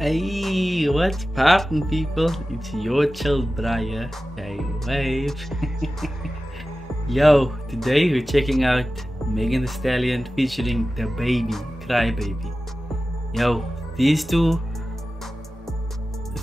Hey, what's poppin' people? It's your chill Briar. Hey wave. Yo, today we're checking out Megan Thee Stallion featuring the baby, Cry Baby. Yo, these two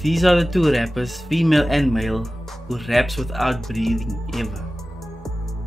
these are the two rappers, female and male, who raps without breathing ever.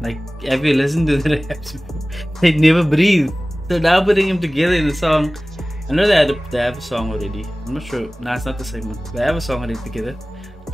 Like have you listened to the raps? They never breathe. So now putting them together in a song I know they, had a, they have a song already. I'm not sure. Nah, it's not the same one. They have a song already together.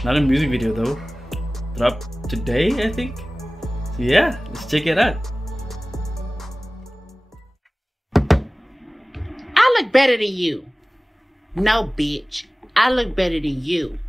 Not a music video though. Dropped today, I think. So yeah, let's check it out. I look better than you. No, bitch. I look better than you.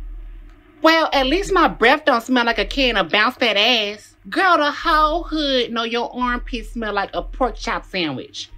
Well, at least my breath don't smell like a can of bounce that ass. Girl, the whole hood know your armpit smell like a pork chop sandwich.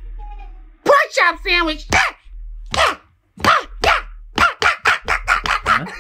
Pork chop sandwich! Ah!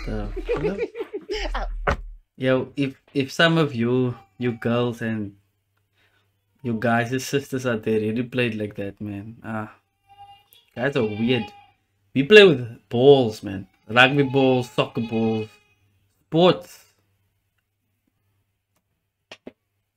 Yo, if if some of you you girls and you guys' sisters out there really played like that, man. Ah, guys are weird. We play with balls, man. Rugby balls, soccer balls, sports.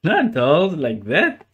Not dolls like that.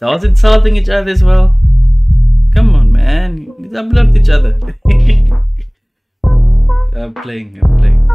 Dolls insulting each other as well. Come on, man. Let's uplift each other. I'm playing, I'm playing.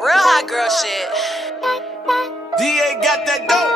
Real hot girl shit. DA got that dope.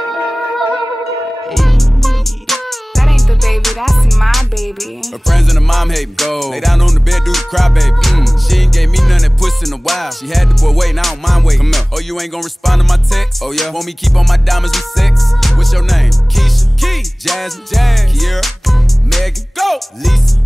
That ain't DaBaby, that's my baby. Her friends and her mom hate me. Go. Lay down on the bed, do the cry, baby. Mm. She ain't gave me none that puss in a while. She had the boy waiting, I don't mind waiting. Come here. Oh, you ain't gonna respond to my text? Oh, yeah. Want me keep on my diamonds with sex? What's your name? Keisha. Key. Jasmine. Jazz. Kiera. Megan. Go. Lisa.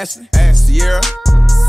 Ashley, Sierra,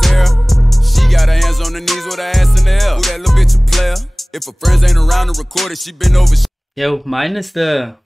Sarah. She got her hands on her knees with her ass in the air. Who that little bitch a player? If her friends ain't around to record it, she been over. Yo, minus the,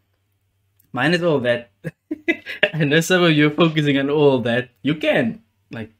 minus all that. I know some of you are focusing on all that. You can like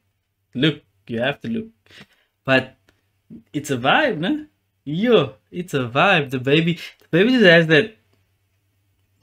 look. You have to look, but it's a vibe, no? Yo, it's a vibe. DaBaby, the baby just has that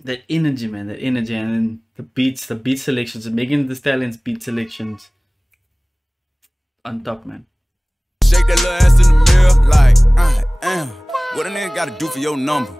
that energy, man, that energy, and the beats, the beat selections, Megan Thee Stallion's beat selections on top, man. Shake that little ass in the mirror, like I am. What a nigga gotta do for your number?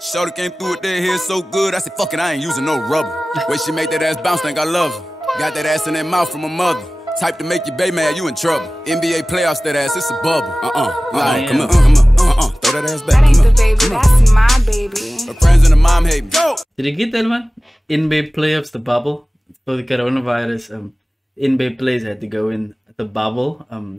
Shorty came through with that hair so good, I said, fuck it, I ain't using no rubber. Way she make that ass bounce, think I love her. Got that ass in that mouth from my mother. Type to make you bay mad, you in trouble. NBA playoffs, that ass, it's a bubble. Uh-uh, like, come on, come on, uh-uh, throw that ass back. That ain't DaBaby, that's my baby. Her friends and her mom hate me. Go! Did you get that one? NBA playoffs, the bubble for the coronavirus. Um, NBA players had to go in the bubble, um,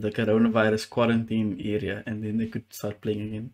the coronavirus quarantine area, and then they could start playing again.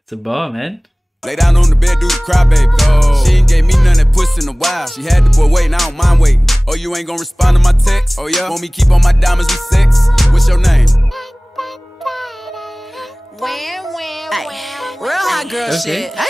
It's a bar, man. Lay down on the bed, do the cry, baby. Go. Oh. She ain't gave me none that puss in a while. She had the boy waiting, I don't mind waiting. Oh, you ain't gonna respond to my text? Oh, yeah? Want me keep on my diamonds with sex? What's your name? Wham, wham, wham. Real hot girl Okay. shit. Ay.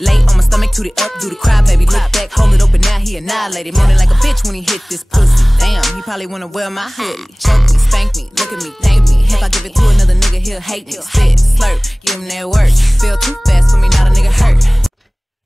Lay on my stomach, toot it up, do the cry, baby. Look back, hold it open, now he annihilated. Moaning like a bitch when he hit this pussy. Damn, he probably wanna wear my hoodie. Choke me, spank me, look at me, thank me. If I give it to another nigga, he'll hate me. Slurp, give him that. Feel too fast for me, not a nigga hurt.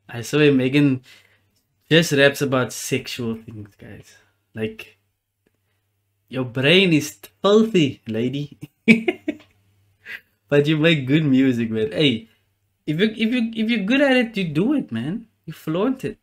I swear Megan just raps about sexual things, guys. Like your brain is filthy, lady. but you make good music, man. Hey, if you if you if you're good at it, you do it, man. You flaunt it.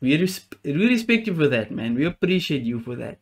We res- we respect you for that, man. We appreciate you for that.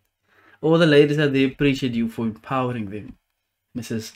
All the ladies out there appreciate you for empowering them, Mrs.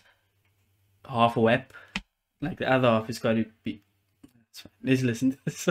Half a wep. Like the other half is got to be. That's fine. Let's listen to this.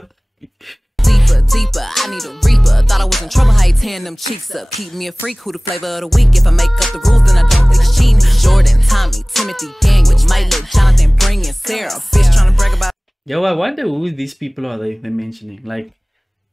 Deeper, deeper, I need a reaper. Thought I was in trouble, how you tearing them cheeks up. Keep me a freak, who the flavor of the week. If I make up the rules, then I don't think cheating. Jordan, Tommy, Timothy, Daniel, might let Jonathan bring in Sarah. Bitch trying to brag about Yo, I wonder who these people are they, they're mentioning. Like,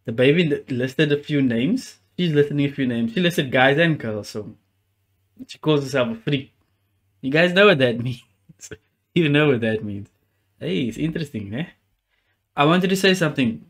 DaBaby listed a few names. She's listing a few names. She listed guys and girls, so she calls herself a freak. You guys know what that means. you know what that means. Hey, it's interesting, eh? I wanted to say something.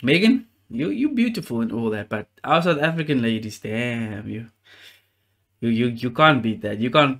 Megan, you you beautiful and all that, but our South African ladies, damn you. You you you can't beat that. You can't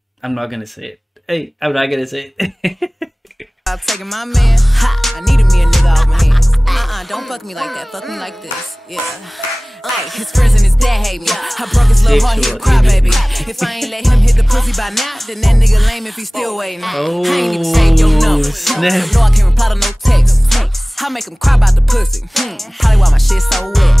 I'm not gonna say it. Hey, I'm not gonna say it. taking my man. Ha! I needed me a nigga off my hands. Uh-uh. uh, don't fuck me like that. Fuck me like this. Yeah. Like his friends and his dad hate me. I broke his little heart, he a crybaby. If I ain't let him hit the pussy by now, then that nigga lame if he still waiting. Oh, I ain't even saved your number. snap. No, I can't reply to no text. I make him cry about the pussy. Hmm, probably why my shit so wet.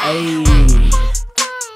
Hey,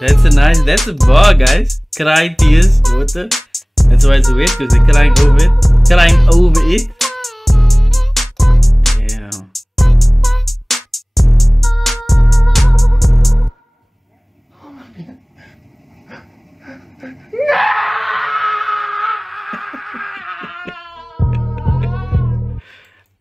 that's a nice. That's a bar, guys. Cry tears, water. That's why it's wet because they're crying over it. Crying over it.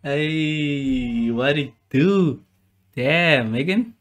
Hey, what it do? Damn, Megan.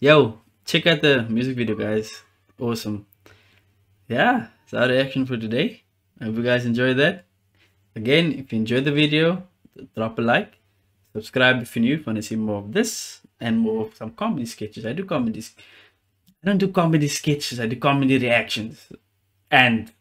Yo, check out the music video, guys. Awesome. Yeah, it's our reaction for today. I hope you guys enjoyed that. Again, if you enjoyed the video, drop a like. Subscribe if you're new, if you want to see more of this and more of some comedy sketches. I do comedy. I don't do comedy sketches. I do comedy reactions and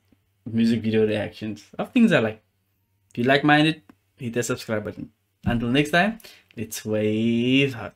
music video reactions of things I like. If you like minded, hit the subscribe button. Until next time, let's wave hard.